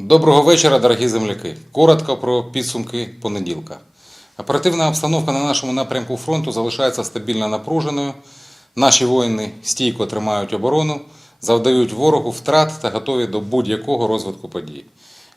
Доброго вечора, дорогі земляки. Коротко про підсумки понеділка. Оперативна обстановка на нашому напрямку фронту залишається стабільно напруженою. Наші воїни стійко тримають оборону, завдають ворогу втрат та готові до будь-якого розвитку подій.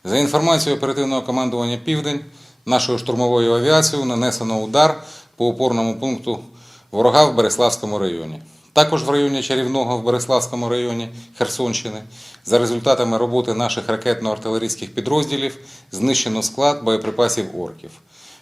За інформацією оперативного командування Південь, нашою штурмовою авіацією нанесено удар по опорному пункту ворога в Береславському районі. Також в районі Чарівного в Береславському районі Херсонщини за результатами роботи наших ракетно-артилерійських підрозділів знищено склад боєприпасів орків.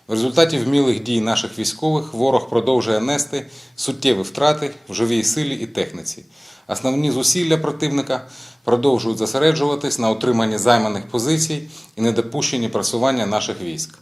В результаті вмілих дій наших військових ворог продовжує нести суттєві втрати в живій силі і техніці. Основні зусилля противника продовжують зосереджуватись на утриманні займаних позицій і недопущенні просування наших військ.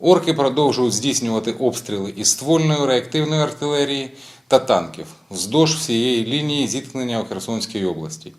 Орки продовжують здійснювати обстріли із ствольної реактивної артилерії та танків вздовж всієї лінії зіткнення у Херсонській області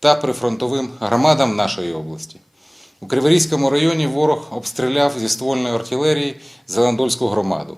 та прифронтовим громадам нашої області. У Криворізькому районі ворог обстріляв зі ствольної артилерії Зеландольську громаду.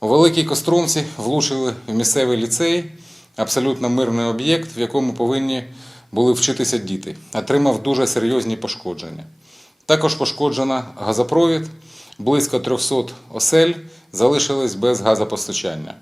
У Великій Костромці влучили в місцевий ліцей, абсолютно мирний об'єкт, в якому повинні були вчитися діти, отримав дуже серйозні пошкодження. Також пошкоджена газопровід, близько 300 осель залишились без газопостачання.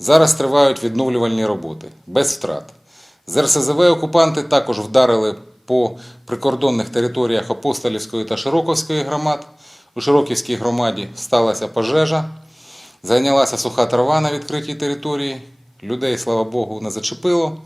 Зараз тривають відновлювальні роботи, без втрат. З РСЗВ окупанти також вдарили по прикордонних територіях Апостолівської та Широковської громад. У Широківській громаді сталася пожежа, зайнялася суха трава на відкритій території. Людей, слава Богу, не зачепило.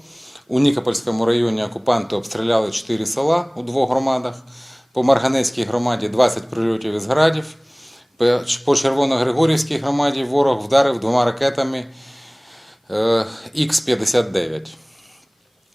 У Нікопольському районі окупанти обстріляли 4 села у двох громадах. По Марганецькій громаді 20 прильотів із градів. По Червоногригорівській громаді ворог вдарив двома ракетами Х-59.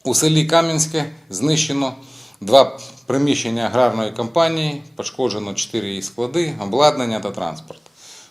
У селі Кам'янське знищено два приміщення аграрної компанії, пошкоджено 4 її склади, обладнання та транспорт.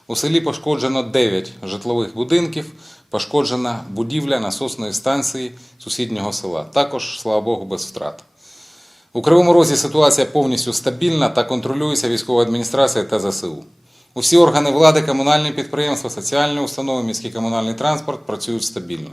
У селі пошкоджено 9 житлових будинків, пошкоджена будівля насосної станції сусіднього села. Також, слава Богу, без втрат. У Кривому Розі ситуація повністю стабільна та контролюється військовою адміністрацією та ЗСУ. Усі органи влади, комунальні підприємства, соціальні установи, міський комунальний транспорт працюють стабільно.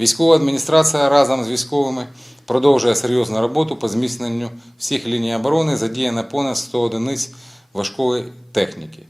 Військова адміністрація разом з військовими продовжує серйозну роботу по зміцненню всіх ліній оборони, задіяно понад 100 одиниць важкої техніки.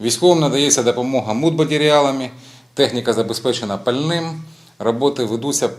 Військовим надається допомога мудматеріалами, техніка забезпечена пальним, роботи ведуться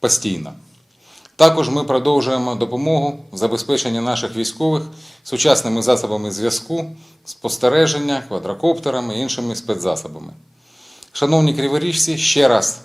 постійно. Також ми продовжуємо допомогу в забезпеченні наших військових сучасними засобами зв'язку, спостереження, квадрокоптерами і іншими спецзасобами. Шановні криворіжці, ще раз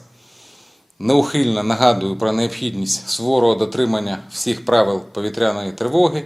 неухильно нагадую про необхідність суворого дотримання всіх правил повітряної тривоги.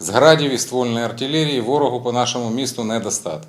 З градів і ствольної артилерії ворогу по нашому місту не достати.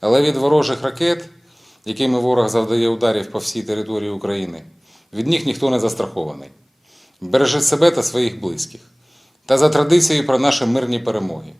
Але від ворожих ракет, якими ворог завдає ударів по всій території України, від них ніхто не застрахований. Бережіть себе та своїх близьких. Та за традицією про наші мирні перемоги.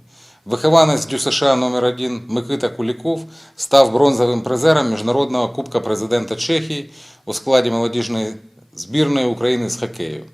Вихованець Дю США номер 1 Микита Куліков став бронзовим призером Міжнародного Кубка президента Чехії у складі молодіжної збірної України з хокею.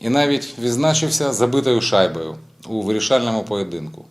І навіть відзначився забитою шайбою у вирішальному поєдинку.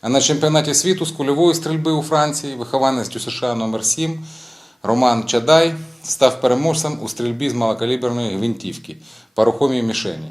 А на чемпіонаті світу з кульової стрільби у Франції вихованець Дю США номер 7 Роман Чадай став переможцем у стрільбі з малокаліберної гвинтівки по мішені.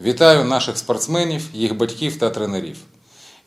Вітаю наших спортсменів, їх батьків та тренерів.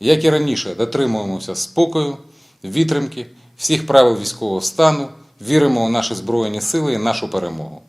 Як і раніше, дотримуємося спокою, вітримки, всіх правил військового стану, віримо у наші Збройні сили і нашу перемогу.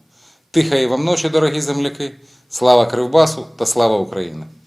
Тихої вам ночі, дорогі земляки! Слава Кривбасу та слава Україні!